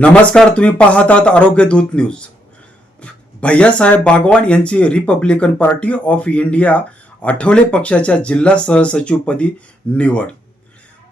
नमस्कार तुम्ही पाहतात आरोग्य दूत न्यूज. भैयासाहेब बागवान यांची Republican party of India Athawale पक्षाच्या जिल्हा सहसचिवपदी निवड.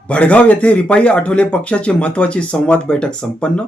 भडगाव येथे रिपाई आठवले पक्षाची महत्वाची संवाद बैठक संपन्न.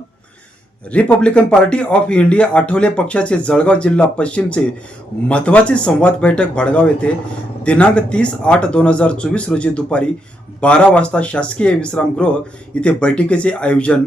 Republican party of India Athawale पक्षाचे जळगाव जिल्हा पश्चिमचे महत्त्वाचे संवाद बैठक भडगाव येथे दिनांक तीस आठ दोन हजार चोवीस रोजी दुपारी बारा वाजता शासकीय विश्रामगृह इथे बैठकीचे आयोजन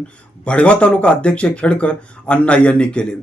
भडगाव तालुका अध्यक्ष खेडकर अण्णा यांनी केले.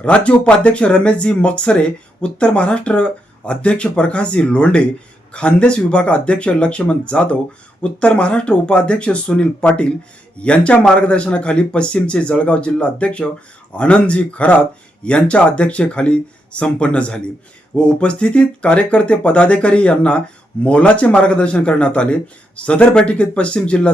राज्य उपाध्यक्ष रमेशजी मक्सरे उत्तर महाराष्ट्र अध्यक्ष प्रकाशजी लोंढे खानदेश विभाग अध्यक्ष लक्ष्मण जाधव उत्तर महाराष्ट्र उपाध्यक्ष सुनील पाटील यांच्या मार्गदर्शनाखाली पश्चिमचे जळगाव जिल्हा अध्यक्ष आनंदजी खरात यांच्या अध्यक्षतेखाली संपन्न झाली व उपस्थितीत कार्यकर्ते पदाधिकारी यांना मोलाचे मार्गदर्शन करण्यात आले. सदर बैठकीत पश्चिम जिल्हा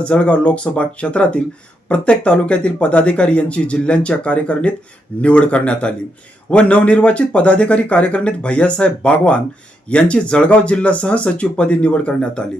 जळगाव लोकसभा क्षेत्रातील प्रत्येक तालुक्यातील पदाधिकारी यांची जिल्ह्यांच्या कार्यकारिणीत निवड करण्यात आली. व नवनिर्वाचित पदाधिकारी कार्यकारिणीत भैयासाहेब बागवान यांची जळगाव जिल्हा सहसचिवपदी निवड करण्यात आली.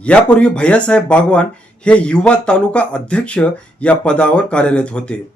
यापूर्वी भैयासाहेब बागवान हे युवा तालुका अध्यक्ष या पदावर कार्यरत होते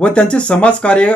व त्यांचे समाजकार्य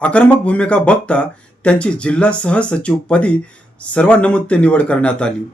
आक्रमक भूमिका बघता त्यांची जिल्हा सहसचिवपदी सर्वानुमते निवड करण्यात आली.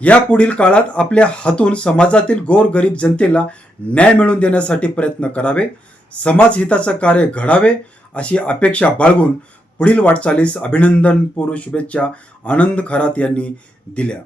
या पुढील काळात आपल्या हातून समाजातील गोरगरीब जनतेला न्याय मिळवून देण्यासाठी प्रयत्न करावे समाजहिताचं कार्य घडावे अशी अपेक्षा बाळगून पुढील वाटचालीस अभिनंदनपूर्व शुभेच्छा आनंद खरात यांनी दिल्या.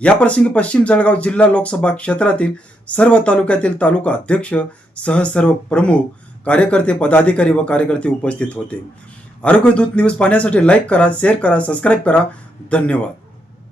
याप्रसंगी पश्चिम जळगाव जिल्हा लोकसभा क्षेत्रातील सर्व तालुक्यातील तालुका अध्यक्ष सह सर्व प्रमुख कार्यकर्ते पदाधिकारी व कार्यकर्ते उपस्थित होते. आरोग्य दूत न्यूज पाहण्यासाठी लाईक करा शेअर करा सबस्क्राईब करा. धन्यवाद.